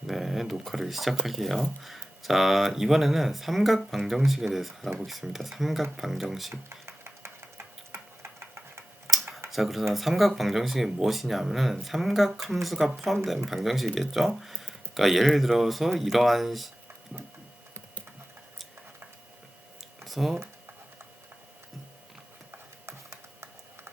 네, 녹화를 시작할게요. 자, 이번에는 삼각 방정식에 대해서 알아보겠습니다. 삼각 방정식. 자, 그래서 삼각 방정식이 무엇이냐면은 삼각 함수가 포함된 방정식이겠죠. 그러니까 예를 들어서 이러한 시...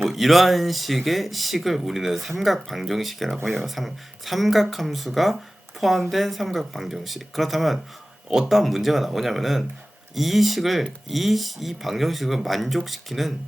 뭐 이러한 식의 식을 우리는 삼각 방정식이라고 해요. 삼, 삼각 함수가 포함된 삼각 방정식. 그렇다면 어떤 문제가 나오냐면은 이 식을 이, 이 방정식을 만족시키는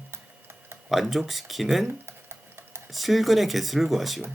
만족시키는 실근의 개수를 구하시오.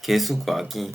개수 구하기.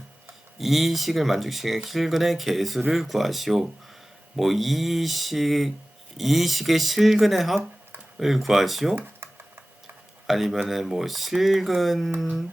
이 식을 만족시키는 실근의 개수를 구하시오. 뭐 이 식 이 식의 실근의 합 을 구하시오. 아니면은 뭐 실근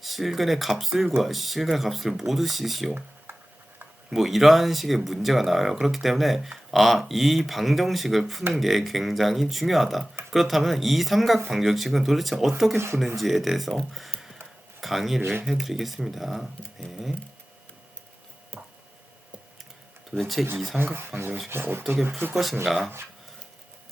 실근의 값을 구하시 실근의 값을 모두 쓰시오. 뭐 이러한 식의 문제가 나와요. 그렇기 때문에 아, 이 방정식을 푸는 게 굉장히 중요하다. 그렇다면 이 삼각 방정식은 도대체 어떻게 푸는지에 대해서 강의를 해 드리겠습니다. 네. 도대체 이 삼각 방정식을 어떻게 풀 것인가?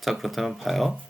자, 그렇다면 봐요.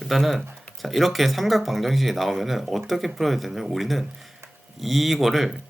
일단은 자, 이렇게 삼각 방정식이 나오면은 어떻게 풀어야 되냐면 우리는 이거를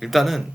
일단은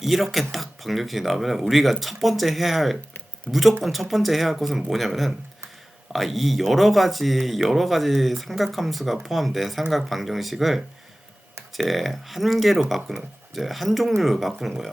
이렇게 딱 방정식이 나오면 우리가 첫 번째 해야 할 무조건 첫 번째 해야 할 것은 뭐냐면은 아, 이 여러 가지 여러 가지 삼각 함수가 포함된 삼각 방정식을 이제 한 개로 바꾸는 이제 한 종류로 바꾸는 거예요.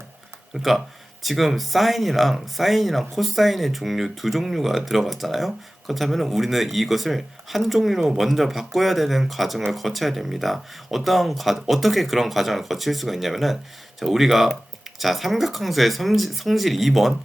그러니까 지금 사인이랑 사인이랑 코사인의 종류 두 종류가 들어갔잖아요. 그렇다면 우리는 이것을 한 종류로 먼저 바꿔야 되는 과정을 거쳐야 됩니다. 어떤 과, 어떻게 그런 과정을 거칠 수가 있냐면은 자, 우리가 자 삼각함수의 성질, 성질 2번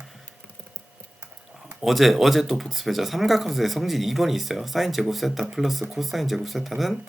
어제 어제 또 복습했죠. 삼각함수의 성질 2번이 있어요. 사인 제곱 세타 플러스 코사인 제곱 세타는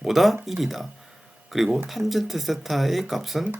뭐다? 1이다. 그리고 탄젠트 세타의 값은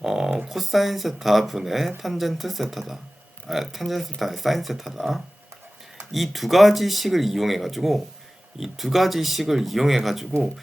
어, 코사인 세타 분의 탄젠트 세타다. 아, 탄젠트 세타의 사인 세타다. 이 두 가지 식을 이용해 가지고 이 두 가지 식을 이용해 가지고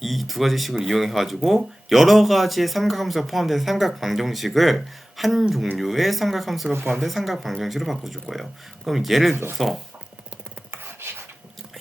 이 두 가지 식을 이용해 가지고 여러 가지의 삼각함수가 포함된 삼각 방정식을 한 종류의 삼각함수가 포함된 삼각 방정식으로 바꿔줄 거예요. 그럼 예를 들어서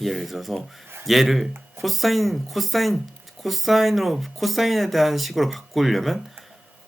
예를 들어서 얘를 코사인 코사인 코사인으로 코사인에 대한 식으로 바꾸려면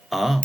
아,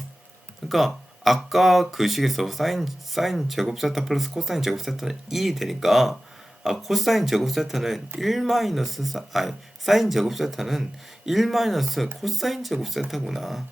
그러니까 아까 그 식에서 사인 사인 제곱 세타 플러스 코사인 제곱 세타는 1이 되니까 아, 코사인 제곱 세타는 1 마이너스 사, 아니 사인 제곱 세타는 1 마이너스 코사인 제곱 세타구나.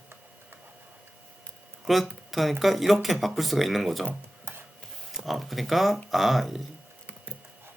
그렇다니까 이렇게 바꿀 수가 있는 거죠. 아, 그러니까 아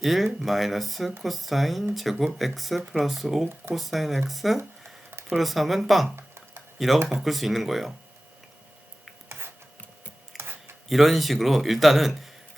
1 마이너스 코사인 제곱 x 플러스 5 코사인 x 플러스 3은 빵 이라고 바꿀 수 있는 거예요. 이런 식으로 일단은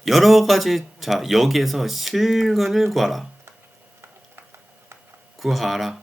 여러 가지 자 여기에서 실근을 구하라. 구하라.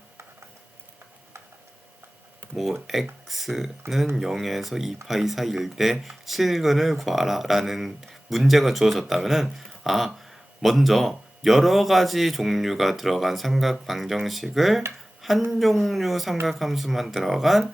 뭐 x는 0에서 2파이 사이일 때 실근을 구하라 라는 문제가 주어졌다면은 아 먼저 여러 가지 종류가 들어간 삼각 방정식을 한 종류 삼각함수만 들어간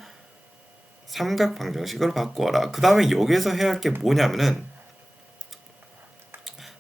삼각 방정식으로 바꾸어라. 그 다음에 여기에서 해야 할 게 뭐냐면은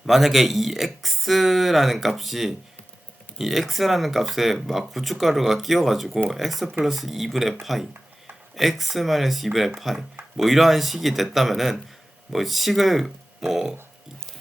만약에 이 x라는 값이 이 x라는 값에 막 고춧가루가 끼어가지고 x 플러스 2분의 파이 x 마이너스 2분의 파이 뭐 이러한 식이 됐다면은 뭐 식을 뭐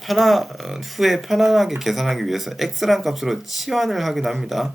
편하 후에 편안하게 계산하기 위해서 x란 값으로 치환을 하긴 합니다.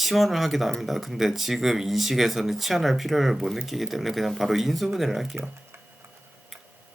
치환을 하기도 합니다. 근데 지금 이 식에서는 치환할 필요를 못 느끼기 때문에 그냥 바로 인수분해를 할게요.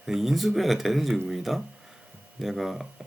인수분해가 되는지 의문이다. 내가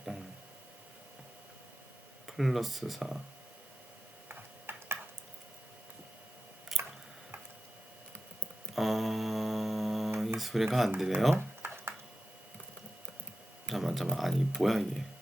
어, 플러스 4 어, 인수분해가 안 되네요. 잠만 잠만 아니 뭐야 이게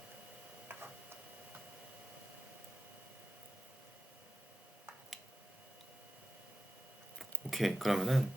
오케이 그러면은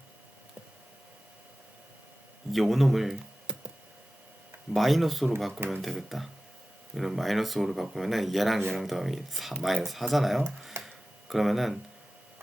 요 놈을 마이너스로 바꾸면 되겠다 이런 마이너스 5를 바꾸면은 얘랑 얘랑 더하면 4, 마이너스 4잖아요. 그러면은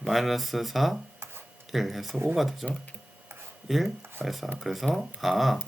마이너스 4, 1 해서 5가 되죠. 1 마이너스 4. 그래서 아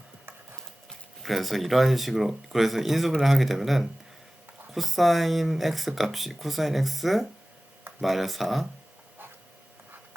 그래서 이런 식으로 그래서 인수분해를 하게 되면은 코사인 x 값이 코사인 x 마이너스 4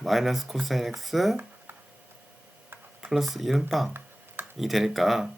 마이너스 코사인 x 플러스 1은 빵이 되니까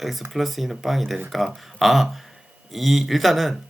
x 플러스 2는 빵이 되니까 아 이 일단은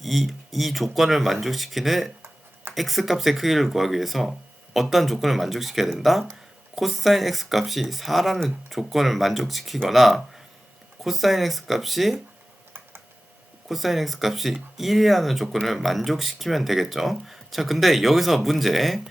이 이 조건을 만족시키는 x 값의 크기를 구하기 위해서 어떤 조건을 만족시켜야 된다? 코사인 x 값이 4라는 조건을 만족시키거나 코사인 x 값이 코사인 x 값이 1이라는 조건을 만족시키면 되겠죠. 자, 근데 여기서 문제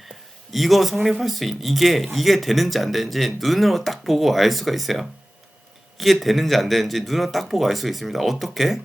이거 성립할 수 있, 이게 이게 되는지 안 되는지 눈으로 딱 보고 알 수가 있어요. 이게 되는지 안 되는지 눈으로 딱 보고 알 수가 있습니다. 어떻게?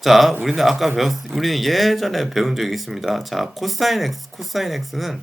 자, 우리는 아까 배웠, 우리는 예전에 배운 적이 있습니다. 자, 코사인 x, 코사인 x는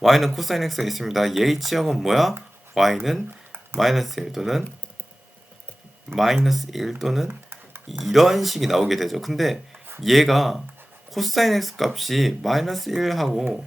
y는 코사인 x가 있습니다. 얘의 치역은 뭐야? y는 마이너스 1 또는 마이너스 1 또는 이런 식이 나오게 되죠. 근데 얘가 코사인 x 값이 마이너스 1하고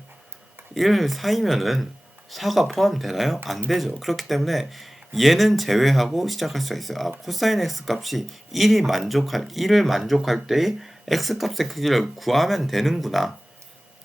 1 사이면은 4가 포함되나요? 안 되죠. 그렇기 때문에 얘는 제외하고 시작할 수가 있어요. 아, 코사인 x 값이 1이 만족할 1을 만족할 때의 x 값의 크기를 구하면 되는구나.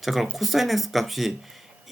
자, 그럼 코사인 x 값이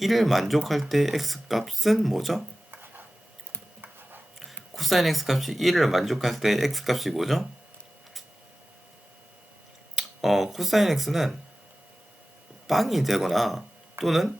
1을 만족할 때 x 값은 뭐죠? 코사인 x 값이 1을 만족할 때 x 값이 뭐죠? 어, 코사인 x는 빵이 되거나 또는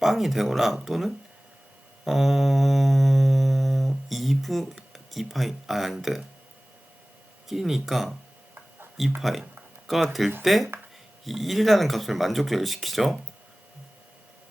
빵이 되거나 또는 어 2부 2파이 아 아닌데 1이니까 2파이가 될 때 이 1이라는 값을 만족을 시키죠.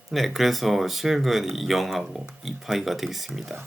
네, 그래서 실근이 0하고 2파이가 되겠습니다.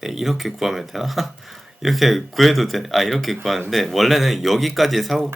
네, 이렇게 구하면 되나? 이렇게 구해도 돼. 아, 이렇게 구하는데 원래는 여기까지의 사고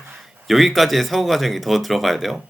여기까지의 사고 과정이 더 들어가야 돼요.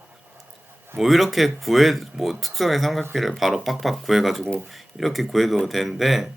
뭐 이렇게 구해 뭐 특성의 삼각비를 바로 빡빡 구해 가지고 이렇게 구해도 되는데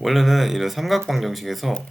원래는 이런 삼각방 정식에서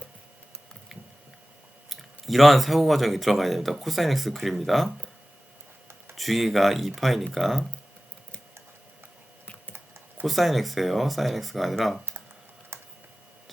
이러한 사고 과정이 들어가야 됩니다. 코사인 x 그립니다. 주기가 2파이니까 코사인 x예요. 사인 x가 아니라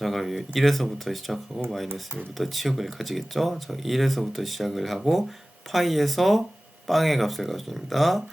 자 그럼 1에서부터 시작하고 마이너스 1부터 치역을 가지겠죠. 자 1에서부터 시작을 하고 파이에서 빵의 값을 가집니다.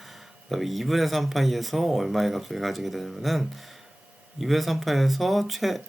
그 다음에 2분의 3파이에서 얼마의 값을 가지게 되냐면은 2분의 3파이에서 최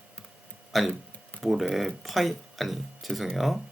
아니 뭐래 파이 아니 죄송해요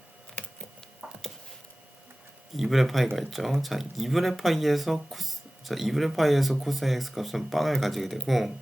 2분의 파이가 있죠 자 2분의 파이에서 코스 자 2분의 파이에서 코사인 x 값은 빵을 가지게 되고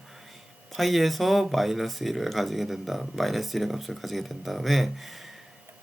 파이에서 마이너스 1을 가지게 된다 마이너스 1의 값을 가지게 된 다음에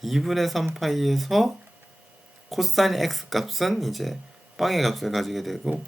2분의 3 파이에서 코사인 x 값은 이제 빵의 값을 가지게 되고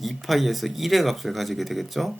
2파이에서 1의 값을 가지게 되겠죠.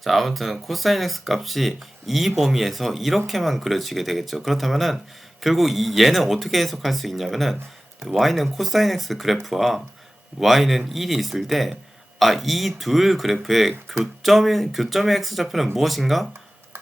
자, 아무튼 코사인 x 값이 이 범위에서 이렇게만 그려지게 되겠죠. 그렇다면은 결국 이 얘는 어떻게 해석할 수 있냐면은 y는 코사인 x 그래프와 y는 1이 있을 때 아, 이 둘 그래프의 교점의 교점의 x 좌표는 무엇인가?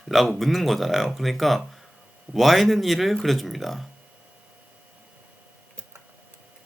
라고 묻는 거잖아요. 그러니까 y는 1을 그려줍니다.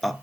아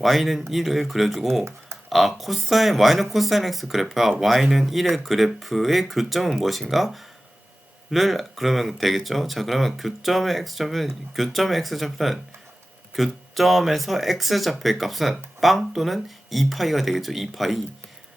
y는 1을 그려주고 아 코사인 y는 코사인 x 그래프와 y는 1의 그래프의 교점은 무엇인가? 를 그러면 되겠죠. 자 그러면 교점의 x좌표는 교점의 x좌표는 교점에서 x좌표의 값은 빵 또는 2파이가 되겠죠. 2파이.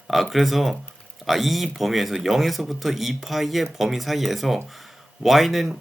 아 그래서 아, 이 범위에서 0에서부터 2파이의 범위 사이에서 y는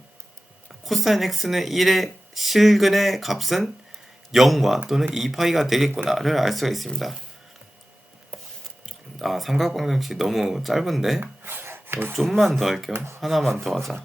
코사인 x는 1의 실근의 값은 0과 또는 2파이가 되겠구나를 알 수가 있습니다. 아 삼각방정식 너무 짧은데 어, 좀만 더 할게요. 하나만 더 하자.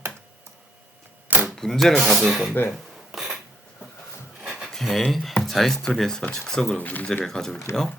문제를 가져올 건데 오케이 자이스토리에서 즉석으로 문제를 가져올게요.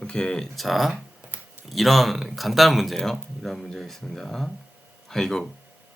오케이 자 이런 간단한 문제예요. 이런 문제가 있습니다. 아 이거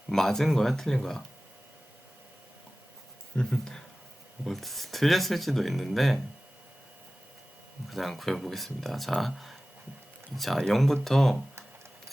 맞은 거야 틀린 거야? 뭐 틀렸을지도 있는데 그냥 구해보겠습니다. 자, 자 0부터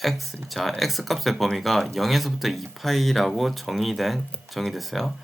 x 자 x 값의 범위가 0에서부터 2파이라고 정의된 정의됐어요.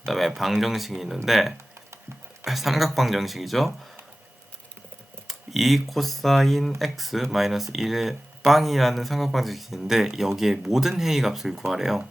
그 다음에 방정식이 있는데 삼각 방정식이죠. 2 코사인 x 마이너스 1의 빵이라는 삼각 방정식인데 여기에 모든 회의 값을 구하래요.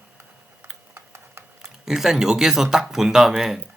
일단 여기에서 딱 본 다음에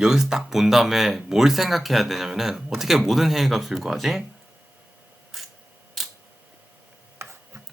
여기서 딱 본 다음에 뭘 생각해야 되냐면은 어떻게 모든 회의 값을 구하지?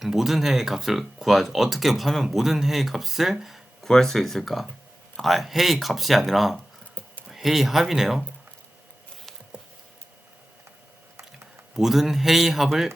모든 회의 값을 구하 어떻게 하면 모든 회의 값을 구할 수 있을까? 아 회의 값이 아니라 회의 합이네요. 모든 회의 합을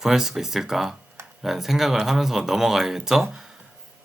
구할 수가 있을까? 라는 생각을 하면서 넘어가야겠죠?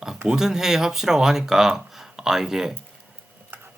아, 모든 회의 합이라고 하니까 아 이게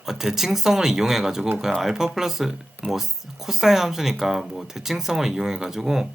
어, 대칭성을 이용해 가지고 그냥 알파 플러스 뭐 코사인 함수니까 뭐 대칭성을 이용해 가지고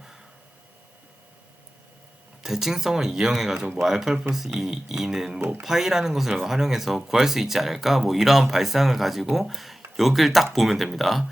대칭성을 이용해 가지고 뭐 알파 플러스 2, 2는 뭐 파이라는 것을 활용해서 구할 수 있지 않을까? 뭐 이러한 발상을 가지고 여길 딱 보면 됩니다.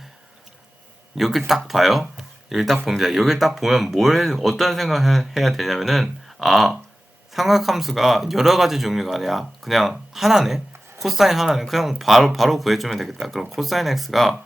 여길 딱 봐요. 여기 딱 보면 여길 딱 보면 뭘 어떤 생각을 해야 되냐면은 아 삼각함수가 여러 가지 종류가 아니라 그냥 하나네. 코사인 하나는 그냥 바로 바로 구해주면 되겠다. 그럼 코사인 x가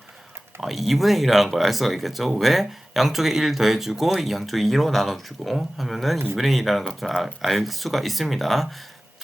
아, 2분의 1이라는 걸 알 수가 있겠죠. 왜? 양쪽에 1 더해주고 양쪽에 2로 나눠주고 하면은 2분의 1이라는 것을 알, 알 수가 있습니다.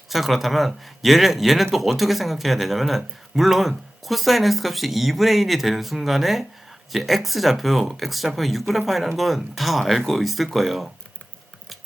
자 그렇다면 얘를 얘는 또 어떻게 생각해야 되냐면은 물론 코사인 x 값이 2분의 1이 되는 순간에 이제 x 좌표 x 좌표 6분의 파이라는 건 다 알고 있을 거예요.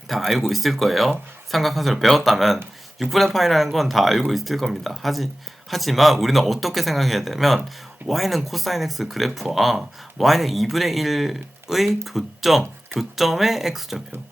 다 알고 있을 거예요. 삼각함수를 배웠다면 6분의 파이라는 건 다 알고 있을 겁니다. 하지, 하지만 우리는 어떻게 생각해야 되면 y는 코사인 x 그래프와 y는 2분의 1의 교점, 교점의 x좌표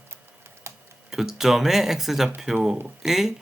교점의 x좌표의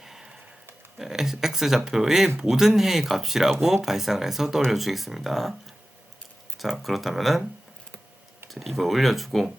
x좌표의 모든 해의 값이라고 발상을 해서 떠올려 주겠습니다. 자 그렇다면은 이걸 올려주고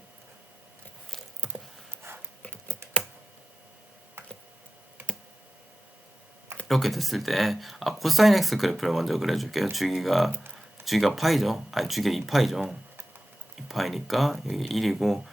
이렇게 됐을 때 아, 코사인 x 그래프를 먼저 그려줄게요. 주기가 주기가 파이죠. 아니 주기가 2파이죠. 2파이니까 여기 1이고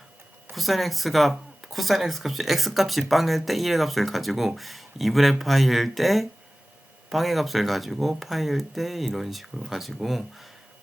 코사인 x가 코사인 x 값이 x 값이 빵일 때 1의 값을 가지고 2분의 파이일 때 빵의 값을 가지고 파이일 때 이런 식으로 가지고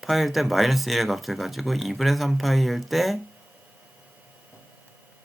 파이일 때 마이너스 1의 값을 가지고 2분의 3파이일 때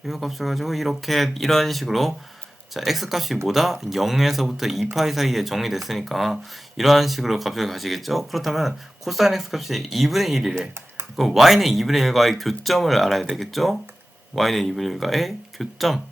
이 값을 가지고 이렇게 이런 식으로 자, x값이 뭐다? 0에서부터 2파이 사이에 정의됐으니까 이러한 식으로 값을 가시겠죠? 그렇다면 코사인 x값이 2분의 1이래. 그럼 y는 2분의 1과의 교점을 알아야 되겠죠? y는 2분의 1과의 교점.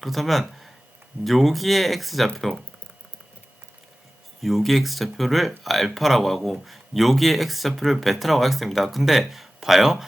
그렇다면 여기에 x좌표 여기 x좌표를 알파라고 하고 여기에 x좌표를 베타라고 하겠습니다. 근데 봐요.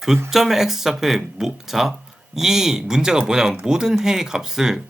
교점의 x좌표의 뭐, 자, 이 문제가 뭐냐면 모든 해의 값을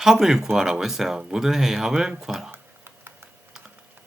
합을 구하라고 했어요. 모든 해의 합을 구하라.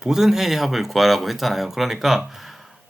모든 해의 합을 구하라고 했잖아요. 그러니까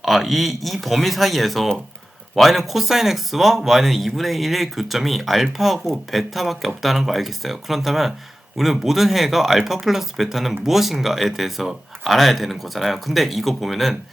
아, 이, 이 범위 사이에서 y는 코사인 x와 y는 2분의 1의 교점이 알파하고 베타밖에 없다는 걸 알겠어요. 그렇다면 우리는 모든 해가 알파 플러스 베타는 무엇인가에 대해서 알아야 되는 거잖아요. 근데 이거 보면은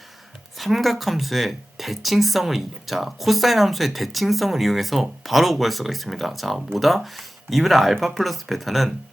삼각함수의 대칭성을 자 코사인 함수의 대칭성을 이용해서 바로 구할 수가 있습니다. 자 뭐다? 2분의 알파 플러스 베타는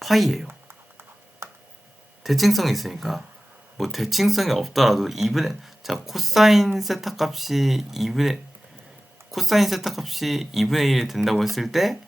파이예요. 대칭성이 있으니까. 뭐 대칭성이 없더라도 2분의 자 코사인 세타 값이 2분의 코사인 세타 값이 2분의 1이 된다고 했을 때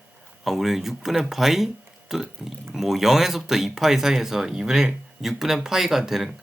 아, 우리는 6분의 파이 또 뭐 0에서부터 2파이 사이에서 2분의 6분의 파이가 되는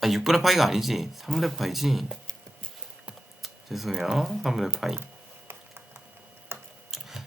아 6분의 파이가 아니지. 3분의 파이지. 죄송해요. 3분의 파이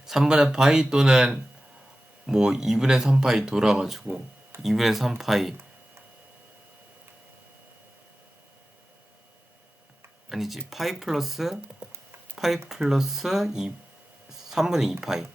3분의 파이 또는 뭐 2분의 3파이 돌아가지고 2분의 3파이. 아니지. 파이 플러스 파이 플러스 2 3분의 2파이.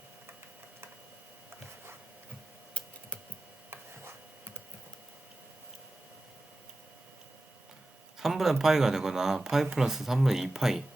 3분의 파이가 되거나 파이 플러스 3분의 2파이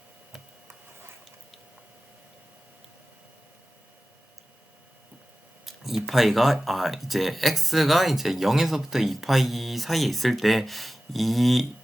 2파이가 아 이제 x가 이제 0에서부터 2파이 사이에 있을 때 이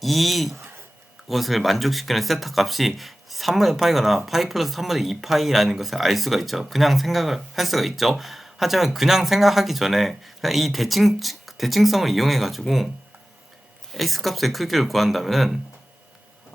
이것을 만족시키는 세타 값이 3분의 파이거나 파이 플러스 3분의 2파이라는 것을 알 수가 있죠. 그냥 생각을 할 수가 있죠. 하지만 그냥 생각하기 전에 그냥 이 대칭 대칭성을 이용해 가지고 x 값의 크기를 구한다면은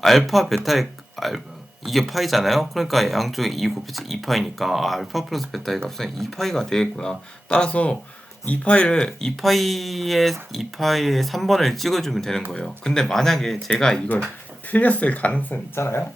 알파 베타의 알 이게 파이잖아요. 그러니까 양쪽에 2 곱해서 2파이니까 아, 알파 플러스 베타의 값은 2파이가 되겠구나. 따라서 2파이를 2파이의 2파이의 3번을 찍어주면 되는 거예요. 근데 만약에 제가 이걸 틀렸을 가능성 있잖아요.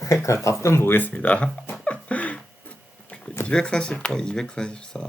그러니까 답좀 보겠습니다. 240번 244.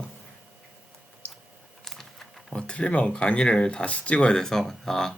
어, 틀리면 강의를 다시 찍어야 돼서 아,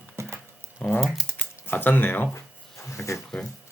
어, 맞았네요. 알겠고요.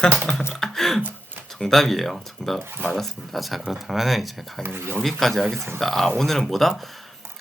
정답이에요. 정답 맞았습니다. 자 그렇다면 이제 강의를 여기까지 하겠습니다. 아 오늘은 뭐다?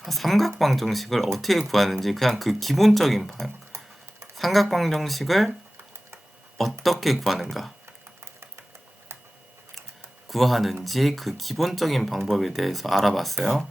아, 삼각방 정식을 어떻게 구하는지 그냥 그 기본적인 방 삼각방 정식을 어떻게 구하는가 구하는지 그 기본적인 방법에 대해서 알아봤어요.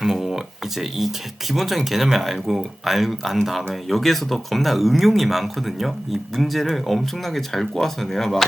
뭐 이제 이 개- 기본적인 개념을 알고 알, 안 다음에 여기에서도 겁나 응용이 많거든요. 이 문제를 엄청나게 잘 꼬아서 내요. 막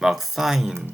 막 사인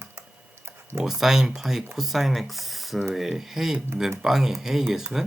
뭐 사인 파이 코사인 x의 헤이는 빵의 헤이 계수는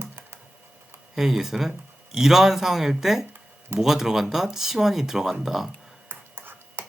헤이 계수는 이러한 상황일 때 뭐가 들어간다? 치환이 들어간다.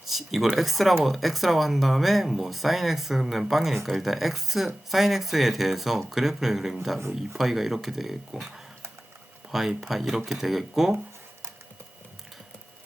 치- 이걸 x라고 x라고 한 다음에 뭐 sin x는 빵이니까 일단 x sin x에 대해서 그래프를 그립니다. 뭐 2파이가 이렇게 되겠고 파이 파이 이렇게 되겠고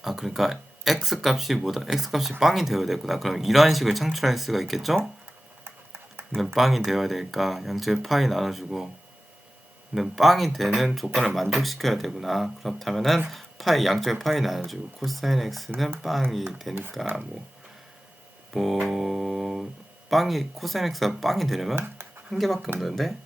아 그러니까 x 값이 뭐다? x 값이 빵이 되어야 되구나. 그럼 이러한 식을 창출할 수가 있겠죠? 는 빵이 되어야 되니까 양쪽에 파이 나눠주고 는 빵이 되는 조건을 만족시켜야 되구나. 그렇다면은 파이 양쪽에 파이 나눠주고 코사인 x는 빵이 되니까 뭐 뭐 빵이 코사인 x가 빵이 되려면 한 개밖에 없는데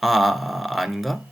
아, 아, 아 아닌가?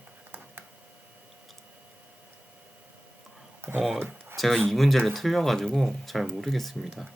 어 제가 이 문제를 틀려가지고 잘 모르겠습니다.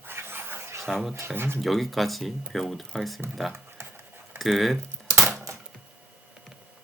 자 아무튼 여기까지 배워보도록 하겠습니다. 끝.